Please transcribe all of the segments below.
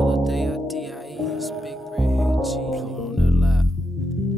Till the day I die, it's big ReadHead G. Pulling on that.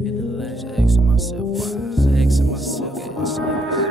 In the lane, asking myself why. Just asking myself, ass niggas.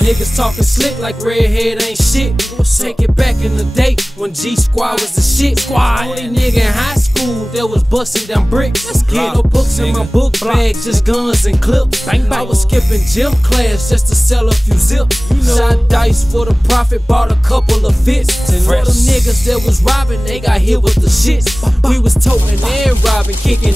Niggas talking slick like redhead ain't shit. Take it back in the day when G Squad was the shit. Squad. Only nigga in high school that was busting down bricks. Get no books in my book bag, just guns and clips. I was skipping gym class just to sell a few zips. Shot dice for the profit, bought a couple of fits. And for them niggas that was robbing, they got hit with the shit. We was toting and robbing, kicking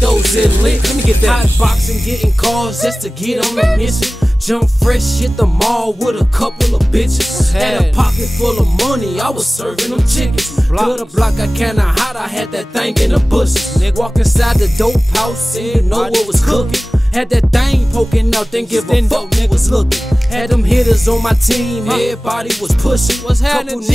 those in lit. Let me get that hot boxing, getting calls just to get on the mission. Jump fresh, hit the mall with a couple of bitches. Had a pocket full of money, I was serving them chickens. Good a block, I kinda hot, I had that thing in the bushes. Walk inside the dope house, and you know what was cooking. Had that thing poking out, then give a fuck who was looking. Had them hitters on my team, everybody was pushing. What's happening, Couple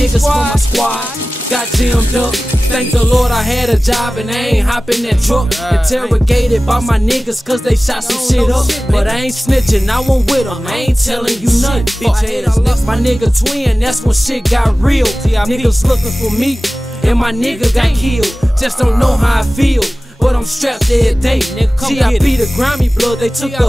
niggas from my squad got jammed up. Thank the Lord I had a job and I ain't hopping that truck. Interrogated by my niggas cause they shot some shit up. But I ain't snitching, I went with them. I ain't telling you nothing, bitch ass. My nigga twin, that's when shit got real. Niggas looking for me, and my nigga got killed. Just don't know how I feel. But I'm strapped every day. GIP the grimy blood, they took the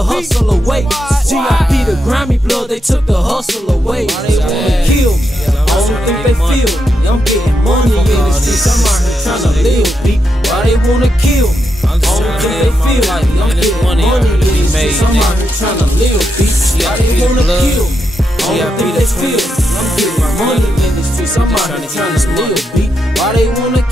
hustle away. GIP the grimy blood, they took the hustle away. Why they wanna kill me. I don't think they feel me. I'm getting money in the streets. I'm out here trying to live, B. Why they wanna kill me? I don't think they feel like I'm getting money in the streets. I'm out here trying to live, B. Why they wanna kill me? I don't think they feel me. I'm getting money in the streets. I'm out here trying to live, B. Why they wanna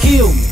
kill me?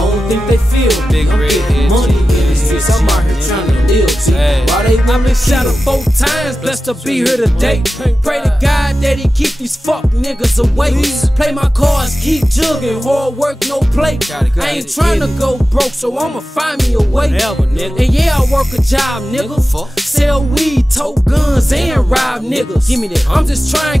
I don't think they feel me. I'm getting money in the streets. I'm out here trying to live, B. Why they wanna been shot up four times, blessed to be here today. Pray to God that he keep these fuck niggas away. Play my cards, keep jugging, hard work, no play. I ain't trying to go broke, so I'ma find me a way. And yeah, I work a job, nigga. Sell weed, tote guns, and rob niggas. Give me that. I'm just trying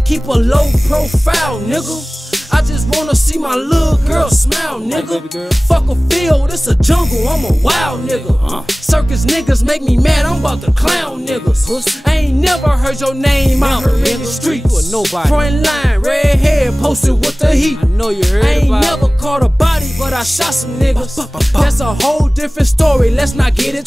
to keep a low profile, nigga. I just wanna see my little girl smile, nigga. Fuck a field, it's a jungle, I'm a wild nigga. Uh-huh. Circus niggas make me mad, I'm about to clown niggas. I ain't never heard your name out in the streets. nobody. Front line, red hair, posted with the heat. I know you heard I ain't never caught a body, but I shot some niggas. That's a whole different story, let's not get it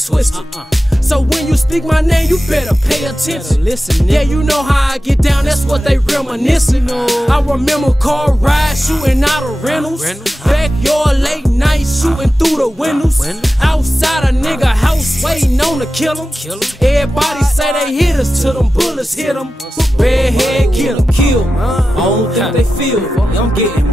twisted. Uh-uh. So when you speak my name, you better pay attention. listen, Yeah, you know how I get down, that's what they reminiscing. on. I remember car rides, shooting out of rentals. Backyard late night, shooting through the windows. Outside a nigga house, waiting on to kill him. Everybody say they hit us till them bullets hit them. Redhead kill 'em, kill. I don't think they feel me. I'm getting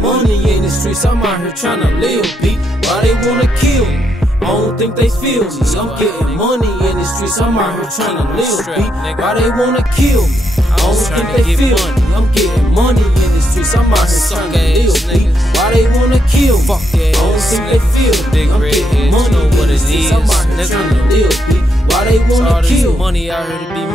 money in the streets, I'm out here trying to live, B. Why they wanna kill me? I don't think they feel me. I'm getting money in the streets. I'm out here trying to live, B. Why they wanna kill me? I don't think they feel me. I'm getting money in the streets. I'm out here trying to live, B. Why they wanna kill me? I don't think they feel me. I'm getting money in the streets. I'm out here trying to live, B. Why they wanna kill me? money out here to be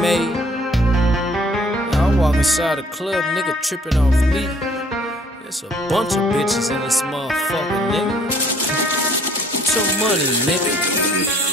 made. I walk inside the club, nigga tripping off me. There's a bunch of bitches in this motherfucker, nigga. Get your money, nigga.